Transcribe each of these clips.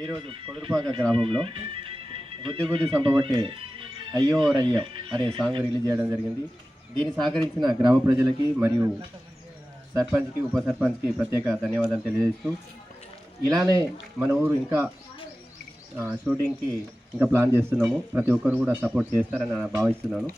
ఈరోజు కొదురుపాక గ్రామంలో గుద్ది గుద్ది సంపబట్టే అయ్యో రయ్యో అనే సాంగ్ రిలీజ్ చేయడం జరిగింది. దీన్ని సహకరించిన గ్రామ ప్రజలకి మరియు సర్పంచ్కి ఉప సర్పంచ్కి ప్రత్యేక ధన్యవాదాలు తెలియజేస్తూ ఇలానే మన ఊరు ఇంకా షూటింగ్కి ఇంకా ప్లాన్ చేస్తున్నాము. ప్రతి ఒక్కరు కూడా సపోర్ట్ చేస్తారని భావిస్తున్నాను.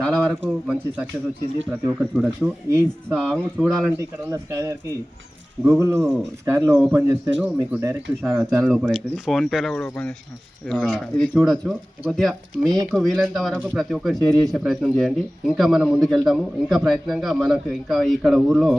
చాలా వరకు మంచి సక్సెస్ వచ్చింది. ప్రతి ఒక్కరు చూడొచ్చు. ఈ సాంగ్ చూడాలంటే ఇక్కడ ఉన్న స్కానర్కి గూగుల్ స్కాన్లో ఓపెన్ చేస్తేను మీకు డైరెక్ట్ ఛానల్ ఓపెన్ అవుతుంది. ఫోన్ పేలో కూడా ఓపెన్ చేసిన ఆ, ఇది చూడొచ్చు. కొద్దిగా మీకు వీలైనంత వరకు ప్రతి ఒక్కరు షేర్ చేసే ప్రయత్నం చేయండి. ఇంకా మనం ముందుకు వెళ్తాము ఇంకా ప్రయత్నంగా మనకు ఇంకా ఇక్కడ ఊర్లో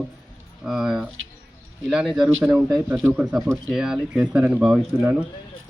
ఇలానే జరుగుతూనే ఉంటాయి. ప్రతి ఒక్కరు సపోర్ట్ చేయాలి చేస్తారని భావిస్తున్నాను.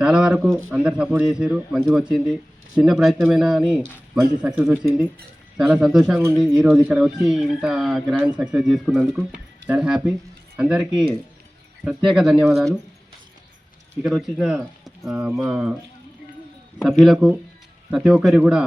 చాలా వరకు అందరు సపోర్ట్ చేశారు. మంచిగా వచ్చింది. చిన్న ప్రయత్నమైనా అని మంచి సక్సెస్ వచ్చింది. చాలా సంతోషంగా ఉంది. ఈరోజు ఇక్కడ వచ్చి ఇంత గ్రాండ్ సక్సెస్ చేసుకున్నందుకు. చాలా హ్యాపీ. అందరికీ ప్రత్యేక ధన్యవాదాలు. ఇక్కడ వచ్చిన మా సభ్యులకు ప్రతి ఒక్కరికి కూడా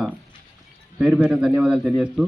పేరు పేరు ధన్యవాదాలు తెలియజేస్తూ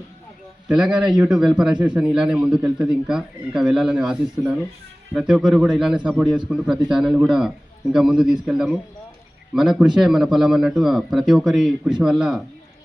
తెలంగాణ యూట్యూబ్ వెల్ఫేర్ అసోసియేషన్ ఇలానే ముందుకు వెళ్తుంది ఇంకా ఇంకా వెళ్ళాలని ఆశిస్తున్నాను. ప్రతి ఒక్కరు కూడా ఇలానే సపోర్ట్ చేసుకుంటూ ప్రతి ఛానల్ కూడా ఇంకా ముందు తీసుకెళ్దాము. మన కృషే మన పొలం అన్నట్టు ప్రతి ఒక్కరి కృషి వల్ల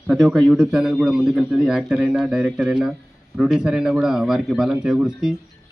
ప్రతి ఒక్క యూట్యూబ్ ఛానల్ కూడా ముందుకెళ్తుంది. యాక్టర్ అయినా డైరెక్టర్ అయినా ప్రొడ్యూసర్ అయినా కూడా వారికి బలం చేకూరుస్తూ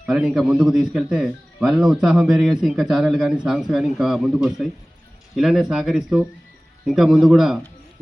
వాళ్ళని ఇంకా ముందుకు తీసుకెళ్తే వాళ్ళలో ఉత్సాహం పెరిగేసి ఇంకా ఛానల్ కానీ సాంగ్స్ కానీ ఇంకా ముందుకు వస్తాయి. ఇలానే సహకరిస్తూ ఇంకా ముందు కూడా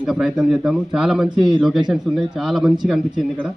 ఇంకా ప్రయత్నం చేద్దాము. చాలా మంచి లొకేషన్స్ ఉన్నాయి. చాలా మంచిగా అనిపించింది ఇక్కడ.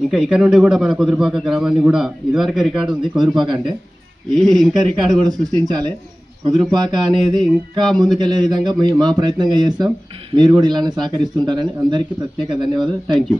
ఇంకా ఇక్కడ నుండి కూడా మన కుదురుపాక గ్రామాన్ని కూడా ఇదివరకే రికార్డు ఉంది కుదురుపాక అంటే. ఈ ఇంకా రికార్డు కూడా సృష్టించాలి. కుదురుపాక అనేది ఇంకా ముందుకెళ్ళే విధంగా మా ప్రయత్నంగా చేస్తాం. మీరు కూడా ఇలానే సహకరిస్తుంటారని అందరికీ ప్రత్యేక ధన్యవాదాలు. థ్యాంక్ యూ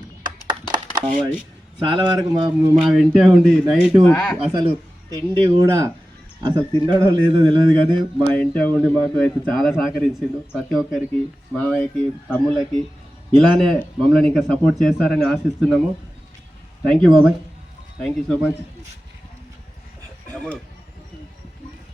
చాలా వరకు మా మా వెంటే ఉండి నైట్ అసలు తిండి కూడా అసలు తినడం లేదో తెలియదు కానీ మా ఇంటే ఉండి మాకు అయితే చాలా సహకరించిండు. ప్రతి ఒక్కరికి మావయ్యకి తమ్ముళ్ళకి ఇలానే మమ్మల్ని ఇంకా సపోర్ట్ చేస్తారని ఆశిస్తున్నాము. థ్యాంక్ యూ బాబాయ్. థ్యాంక్ యూ సో మచ్ తమ్ముడు.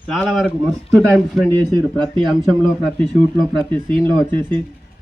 చాలా వరకు మస్తు టైం స్పెండ్ చేసారు ప్రతి అంశంలో ప్రతి షూట్లో ప్రతి సీన్లో వచ్చేసి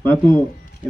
మాకు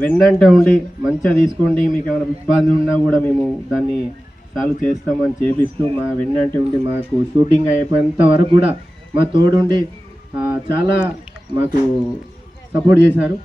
వెన్నంటే ఉండి మంచిగా తీసుకోండి మీకు ఏమైనా ఇబ్బంది ఉన్నా కూడా మేము దాన్ని సాల్వ్ చేస్తామని చేపిస్తూ మా వెన్నంటే ఉండి మాకు షూటింగ్ అయిపోయేంత వరకు కూడా మా తోడుండి చాలా మాకు సపోర్ట్ చేశారు.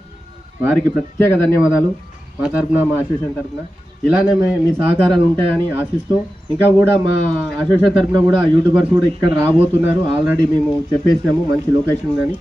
వారికి ప్రత్యేక ధన్యవాదాలు. మా తరపున మా అసోసియేషన్ తరపున. ఇలానే మీ మీ సహకారాలు ఉంటాయని ఆశిస్తూ ఇంకా కూడా మా అసోసియేషన్ తరపున కూడా యూట్యూబర్స్ కూడా ఇక్కడ రాబోతున్నారు. ఆల్రెడీ మేము చెప్పేసినాము మంచి లొకేషన్ ఉందని.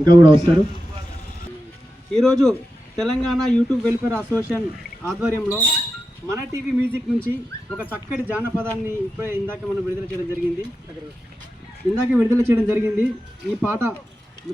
ఇంకా కూడా వస్తారు. ఈరోజు తెలంగాణ యూట్యూబ్ వెల్ఫేర్ అసోసియేషన్ ఆధ్వర్యంలో మన టీవీ మ్యూజిక్ నుంచి ఒక చక్కటి జానపదాన్ని ఇప్పుడే ఇందాక మనం విడుదల చేయడం జరిగింది. ఇందాక విడుదల చేయడం జరిగింది. ఈ పాట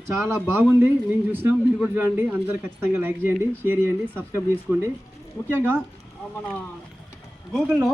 చాలా బాగుంది. మేము చూసినాం. మీరు కూడా చూడండి. అందరు ఖచ్చితంగా లైక్ చేయండి షేర్ చేయండి సబ్స్క్రైబ్ చేసుకోండి. ముఖ్యంగా మన గూగుల్లో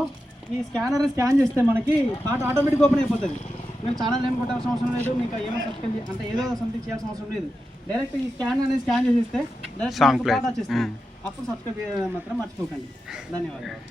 ఈ స్కానర్ స్కాన్ చేస్తే మనకి పాట ఆటోమేటిక్ ఓపెన్ అయిపోతుంది. మీరు ఛానల్ ఏం కొట్టాల్సిన అవసరం లేదు మీకు ఏమో సబ్స్క్రైబ్ అంటే ఏదో సంథింగ్ చేయాల్సిన అవసరం లేదు. డైరెక్ట్ ఈ స్కాన్ అనేది స్కాన్ చేసేస్తే డైరెక్ట్. పాట వచ్చేస్తుంది. అప్పుడు సబ్స్క్రైబ్ చేయడం మాత్రం మర్చిపోకండి. ధన్యవాదాలు.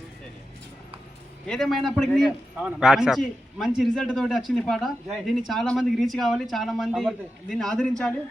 ఏదేమైనప్పటికీ మంచి మంచి రిజల్ట్ తోటి వచ్చింది పాట. దీన్ని చాలా మందికి రీచ్ కావాలి చాలా మంది దీన్ని ఆదరించాలి.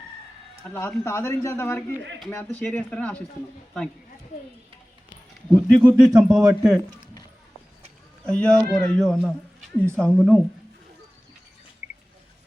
అట్లా అంత ఆదరించేంత వరకు మేము అంతా షేర్ చేస్తారని ఆశిస్తున్నాం. థ్యాంక్ యూ గుద్ది గుద్ది చంపబట్టే అయ్యా ఓరయ్యో అన్న ఈ సాంగ్ను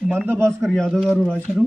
మంద భాస్కర్ యాదవ్ గారు రాశారు.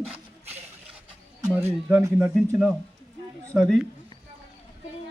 మరి దానికి నటించిన సరి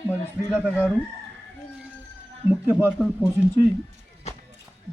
మరి శ్రీలత గారు ముఖ్య పాత్రలు పోషించి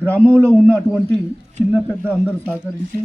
గ్రామంలో ఉన్న అటువంటి చిన్న పెద్ద అందరూ సహకరించి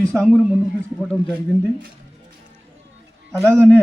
ఈ సాంగును ముందుకు తీసుకుపోవడం జరిగింది. అలాగనే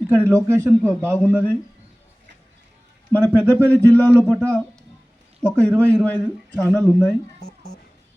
ఇక్కడ లొకేషన్ బాగున్నది. మన పెద్దపల్లి జిల్లాలో పట ఒక ఇరవై ఇరవై ఛానల్ ఉన్నాయి.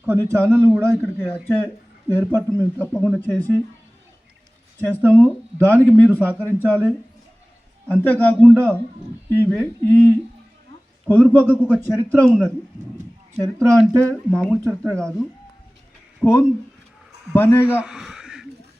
కొన్ని ఛానళ్ళు కూడా ఇక్కడికి వచ్చే ఏర్పాట్లు మేము తప్పకుండా చేసి చేస్తాము. దానికి మీరు సహకరించాలి. అంతేకాకుండా ఈ వే ఈ కొదురుపక్కకు ఒక చరిత్ర ఉన్నది. చరిత్ర అంటే మామూలు చరిత్ర కాదు. కోన్ బనేగా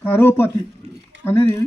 కరోపతి అనేది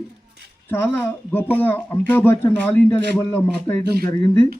చాలా గొప్పగా అమితాబ్ బచ్చన్ ఆల్ ఇండియా లెవెల్లో మాట్లాడటం జరిగింది.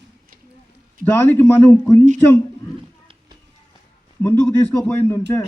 దానికి మనం కొంచెం ముందుకు తీసుకుపోయింది ఉంటే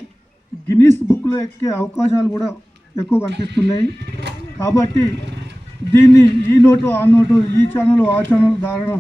గిన్నీస్ బుక్లో ఎక్కే అవకాశాలు కూడా ఎక్కువ కనిపిస్తున్నాయి. కాబట్టి దీన్ని ఈ నోటు ఆ నోటు ఈ ఛానల్ ఆ ఛానల్ ద్వారా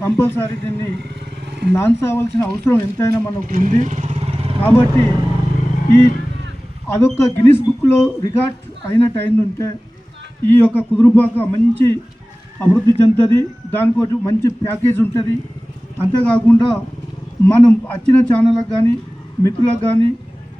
కంపల్సరీ దీన్ని నాన్సవలసిన అవసరం ఎంతైనా మనకు ఉంది. కాబట్టి ఈ అదొక గిన్నిస్ బుక్లో రికార్డ్ అయినట్టు అయిందంటే ఈ యొక్క కుదురుపాక మంచి అభివృద్ధి చెందుతుంది. దానికి మంచి ప్యాకేజ్ ఉంటుంది. అంతేకాకుండా మనం వచ్చిన ఛానళ్ళకు కానీ మిత్రులకు కానీ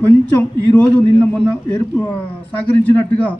కొంచెం ఈరోజు నిన్న మొన్న ఏర్పు సహకరించినట్టుగా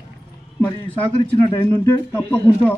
మరి సహకరించినట్టు అయిందంటే తప్పకుండా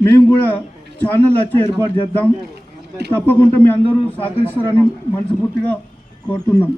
మేము కూడా ఛానల్ వచ్చి ఏర్పాటు చేద్దాం. తప్పకుండా మీ అందరూ సహకరిస్తారని మనస్ఫూర్తిగా కోరుతున్నాం.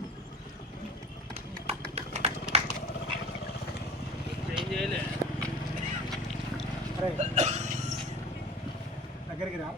దగ్గరికి రా.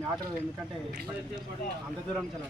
మ్యాటర్ ఎందుకంటే అంత దూరం చాలా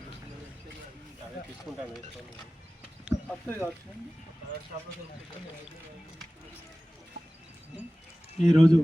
ఈరోజు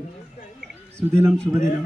సుదినం శుభదినం.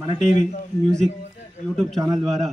మన టీవీ మ్యూజిక్ యూట్యూబ్ ఛానల్ ద్వారా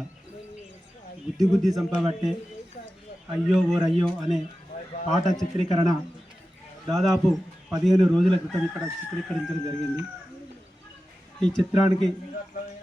గుద్ది గుద్ది చంపబట్టే అయ్యో ఓర్ అయ్యో అనే పాట చిత్రీకరణ దాదాపు పదిహేను రోజుల క్రితం ఇక్కడ చిత్రీకరించడం జరిగింది. ఈ చిత్రానికి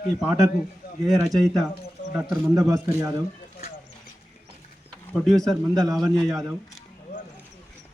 ఈ పాటకు గేయ రచయిత డాక్టర్ మంద Bhaskar Yadav producer Manda Lavanya Yadav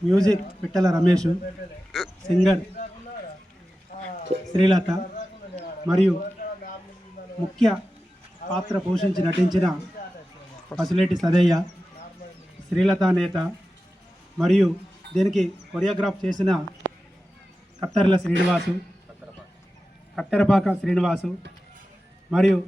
music Pittala Ramesh singer Srilatha మరియు ముఖ్య పాత్ర పోషించి నటించిన పసిలేటి సదయ్య శ్రీలత నేత మరియు దీనికి కొరియోగ్రాఫ్ చేసిన కత్తర్ల శ్రీనివాసు కట్టెరపాక శ్రీనివాసు మరియు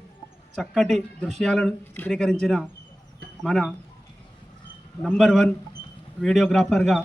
చక్కటి దృశ్యాలను చిత్రీకరించిన మన నంబర్ వన్ వీడియోగ్రాఫర్గా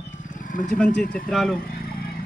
మంచి మంచి చిత్రాలు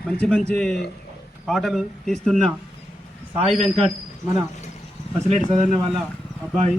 మంచి మంచి పాటలు తీస్తున్న సాయి వెంకట్ మన ఫెసిలిటీ సదరణ వాళ్ళ అబ్బాయి.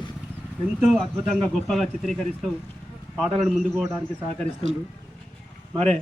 ఎంతో అద్భుతంగా గొప్పగా చిత్రీకరిస్తూ పాటలను ముందుకు పోవడానికి సహకరిస్తుండ్రు మరే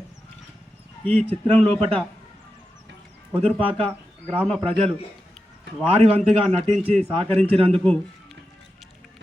ఈ చిత్రం లోపట కుదురుపాక గ్రామ ప్రజలు వారి వంతుగా నటించి సహకరించినందుకు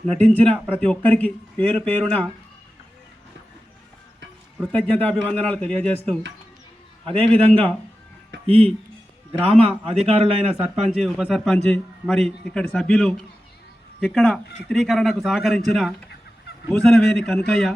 నటించిన ప్రతి ఒక్కరికి పేరు పేరున కృతజ్ఞతాభివందనాలు తెలియజేస్తూ అదేవిధంగా ఈ గ్రామ అధికారులైన సర్పంచ్ ఉప సర్పంచ్ మరి ఇక్కడి సభ్యులు ఇక్కడ చిత్రీకరణకు సహకరించిన భూషణవేణి కనకయ్య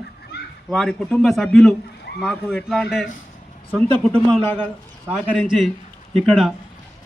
వారి కుటుంబ సభ్యులు మాకు ఎట్లా అంటే సొంత కుటుంబంలాగా సహకరించి ఇక్కడ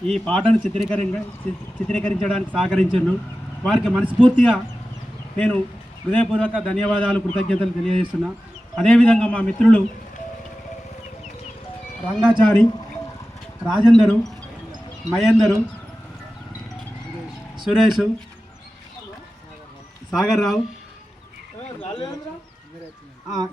ఈ పాటను చిత్రీకరి చిత్రీకరించడానికి సహకరించాను. వారికి మనస్ఫూర్తిగా నేను హృదయపూర్వక ధన్యవాదాలు కృతజ్ఞతలు తెలియజేస్తున్నా. అదేవిధంగా మా మిత్రులు రంగాచారి రాజేందరు మహేందరు సురేష్ సాగర్ రావు.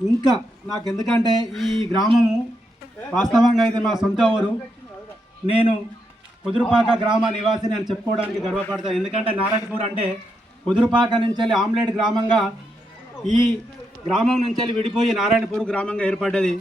ఇంకా నాకు ఎందుకంటే ఈ గ్రామము వాస్తవంగా అయితే మా సొంత ఊరు. నేను కుదురుపాక గ్రామ నివాసిని అని చెప్పుకోవడానికి గర్వపడతాను ఎందుకంటే నారాయణపూర్ అంటే కుదురుపాక నుంచి వెళ్ళి ఆమ్లెట్ గ్రామంగా ఈ గ్రామం నుంచి విడిపోయి నారాయణపూర్ గ్రామంగా ఏర్పడ్డది.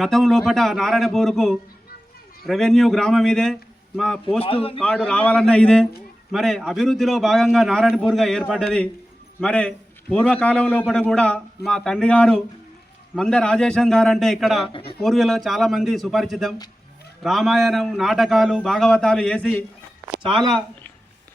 గతం లోపట నారాయణపూర్కు రెవెన్యూ గ్రామం ఇదే. మా పోస్టు కార్డు రావాలన్నా ఇదే. మరి అభివృద్ధిలో భాగంగా నారాయణపూర్గా ఏర్పడ్డది. మరి పూర్వకాలం లోపల కూడా మా తండ్రి గారు మంద రాజేశం గారు అంటే ఇక్కడ పూర్వీలో చాలామంది సుపరిచితం. రామాయణం నాటకాలు భాగవతాలు వేసి చాలా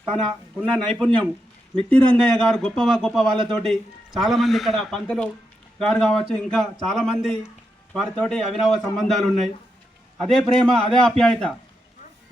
తన ఉన్న నైపుణ్యం మిత్తి రంగయ్య గారు గొప్ప గొప్ప వాళ్ళతోటి చాలామంది ఇక్కడ పంతులు గారు కావచ్చు ఇంకా చాలామంది వారితోటి అవినవ సంబంధాలు ఉన్నాయి. అదే ప్రేమ అదే ఆప్యాయత.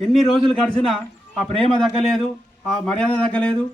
ఎన్ని రోజులు గడిచినా ఆ ప్రేమ తగ్గలేదు ఆ మర్యాద తగ్గలేదు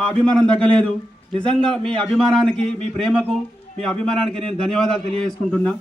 ఆ అభిమానం తగ్గలేదు. నిజంగా మీ అభిమానానికి మీ ప్రేమకు మీ అభిమానానికి నేను ధన్యవాదాలు తెలియజేసుకుంటున్నా.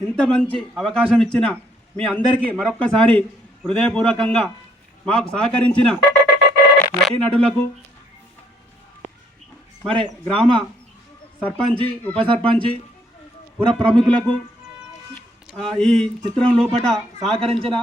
ఇంత మంచి అవకాశం ఇచ్చిన మీ అందరికీ మరొక్కసారి హృదయపూర్వకంగా మాకు సహకరించిన నటీనటులకు మరి గ్రామ సర్పంచి ఉప సర్పంచి పుర ప్రముఖులకు ఈ చిత్రం లోపట సహకరించిన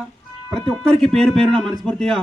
ప్రతి ఒక్కరికి పేరు పేరున మనస్ఫూర్తిగా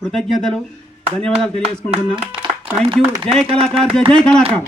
కృతజ్ఞతలు ధన్యవాదాలు తెలియజేసుకుంటున్నా. థ్యాంక్ యూ జై కళాకార్ జై జై కళాకార్.